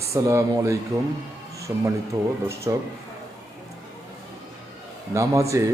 আসসালামু আলাইকুম, সম্মানিত দর্শক। নামাজে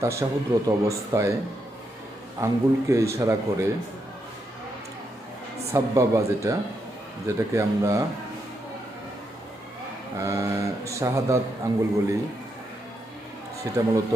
তাসাহুদ্রত অবস্থায় আঙ্গুলকে ইশারা করে সাব্বাবা যেটা, যেটাকে আমরা শাহাদাত আঙ্গুল বলি, সেটা মূলত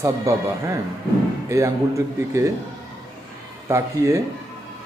সাব্বাবা হ্যাঁ? এই আঙ্গুলটির দিকে তাকিয়ে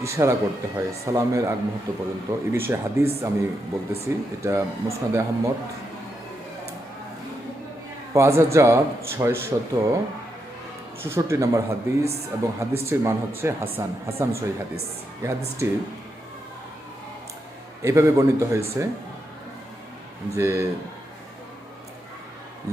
ইশারা করতে হয় সালামের আগ মুহূর্ত পর্যন্ত। এ বিষয়ে হাদিস আমি বলতেছি, এটা মুসনাদ আহমদ। পাঁচ হাজার ছয় শত চৌষট্টি নম্বর হাদিস এবং হাদিসটির মান হচ্ছে হাসান হাসান সহি হাদিস। এই হাদিসটি এইভাবে বর্ণিত হয়েছে যে,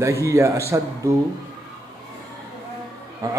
লাহিয়া আসাদ্দু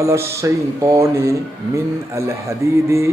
আলাশাইন মিন আল হাদিদি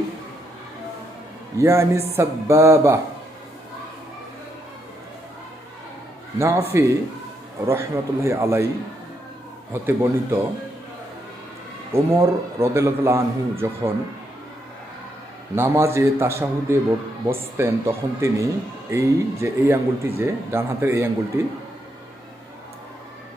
يعني السبابة নাফি রহমতুল্লাহ আলাই হতে বর্ণিত ওমর রদেল্লাহ আনহু যখন নামাজে তাসাহুদে ব- বসতেন তখন তিনি এই যে এই আঙ্গুলটি যে ডান হাতের এই আঙ্গুলটি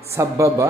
সাব্বাবা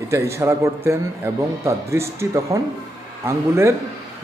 এটা ইশারা করতেন এবং তার দৃষ্টি তখন আঙ্গুলের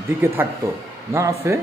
দিকে থাকতো না আফে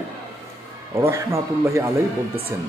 রহমাতুল্লাহি আলাই বলতেছেন।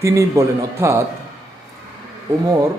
তিনি বলেন, অর্থাৎ ওমর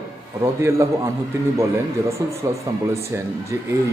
রদিয়াল্লাহু আনহু তিনি বলেন যে রসুল সাল্লাম বলেছেন যে এই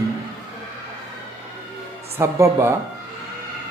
সাব্বাবা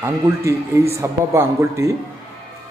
আঙ্গুলটি, এই সাব্বাবা আঙ্গুলটি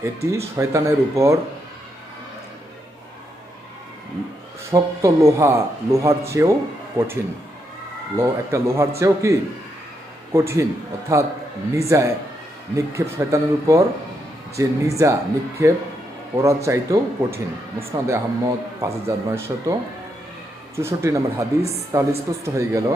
এটি শয়তানের উপর শক্ত লোহা, লোহার চেয়েও কঠিন। লো, একটা লোহার চেয়েও কি? কঠিন, অর্থাৎ নিজায়। নিক্ষেপ শয়তানের উপর যে নিজা নিক্ষেপ করার চাইতেও কঠিন। মুসনাদে আহমদ, পাঁচ হাজার নয়শত চৌষট্টি নম্বর হাদিস, তাহলে স্পষ্ট হয়ে গেল।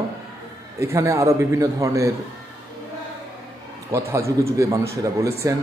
এখানে আরও বিভিন্ন ধরনের কথা যুগে যুগে মানুষেরা বলেছেন,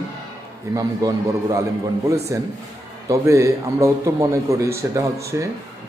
ইমামগণ, বড় বড় আলিমগণ বলেছেন। তবে আমরা উত্তম মনে করি সেটা হচ্ছে,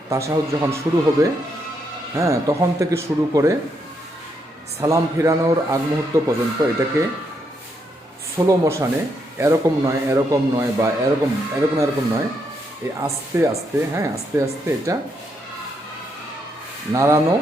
তাসাহুদ যখন শুরু হবে হ্যাঁ তখন থেকে শুরু করে সালাম ফিরানোর আগ মুহূর্ত পর্যন্ত এটাকে ষোলো মশানে এরকম নয় এরকম নয় বা এরকম এরকম এরকম নয়। এই আস্তে আস্তে হ্যাঁ আস্তে আস্তে এটা নাড়ানো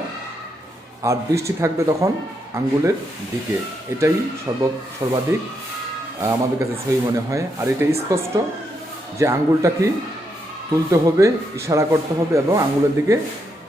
আর দৃষ্টি থাকবে তখন আঙ্গুলের দিকে। এটাই সর্ব, সর্বাধিক আমাদের কাছে সহি মনে হয়। আর এটা স্পষ্ট যে আঙ্গুলটা কি তুলতে হবে, ইশারা করতে হবে এবং আঙ্গুলের দিকে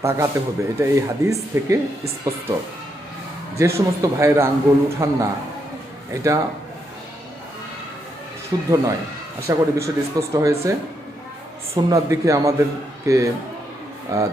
তাকাতে হবে। এটা এই হাদিস থেকে স্পষ্ট। যে সমস্ত ভাইয়েরা আঙ্গুল উঠান না, এটা শুদ্ধ নয়। আশা করি বিষয়টি স্পষ্ট হয়েছে। সুন্নার দিকে আমাদেরকে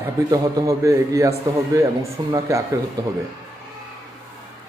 ধাবিত হতে হবে, এগিয়ে আসতে হবে এবং সুন্নাকে আঁকড়ে ধরতে হবে।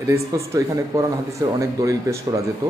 এটা স্পষ্ট। এখানে কোরআন, হাদিসের অনেক দলিল পেশ করা যেত।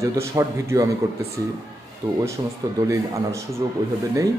যেহেতু শর্ট ভিডিও আমি করতেছি, তো ওই সমস্ত দলিল আনার সুযোগ ওইভাবে নেই।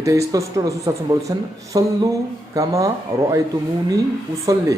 এটা স্পষ্ট। রসুল বলছেন, সল্লু কামা রআইতুমুনি উসল্লি।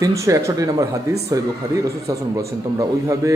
তিনশো একষট্টি নম্বর হাদিস সৈব বুখারি। রসুল শাসন বলছেন, তোমরা ওইভাবে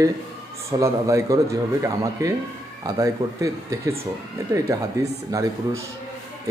সলাদ আদায় করো যেভাবে আমাকে আদায় করতে দেখেছ। এটা এটা হাদিস, নারী পুরুষ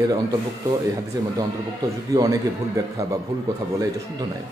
এর অন্তর্ভুক্ত, এই হাদিসের মধ্যে অন্তর্ভুক্ত। যদিও অনেকে ভুল ব্যাখ্যা বা ভুল কথা বলে, এটা শুদ্ধ নয়।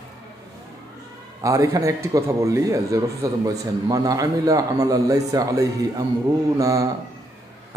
আর এখানে একটি কথা বললি, যে রসুল শাসন বলছেন, মানা আমিলা আমাল আল্লাইসা আলাইহি আমরুনা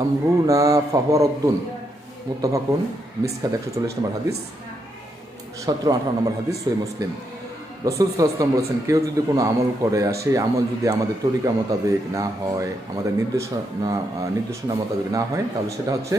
আমরুনা ফাহরদ্দুন মুত্তাফাকুন, মিসকাত একশো চল্লিশ নম্বর হাদিস, সতেরো আঠারো নম্বর হাদিস সই মুসলিম। রসুল বলেছেন, কেউ যদি কোনো আমল করে আর সেই আমল যদি আমাদের তরিকা মোতাবেক না হয়, আমাদের নির্দেশনা নির্দেশনা মোতাবেক না হয়, তাহলে সেটা হচ্ছে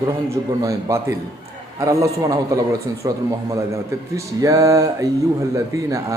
গ্রহণযোগ্য নয়, বাতিল। আর আল্লাহ ওয়া তাআলা বলেছেন সূরাতুল মুহাম্মদ নম্বর 33 ইয়া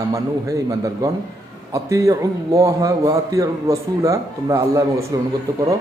আমানু, হে ঈমানদারগণ, আতিউল্লাহ ওয়া রাসূলা তোমরা আল্লাহ এবং রাসূলের অনুগত করো।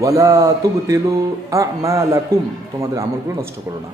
ওয়ালা তুবতিলু আমালাকুম, তোমাদের আমলগুলো নষ্ট করো না।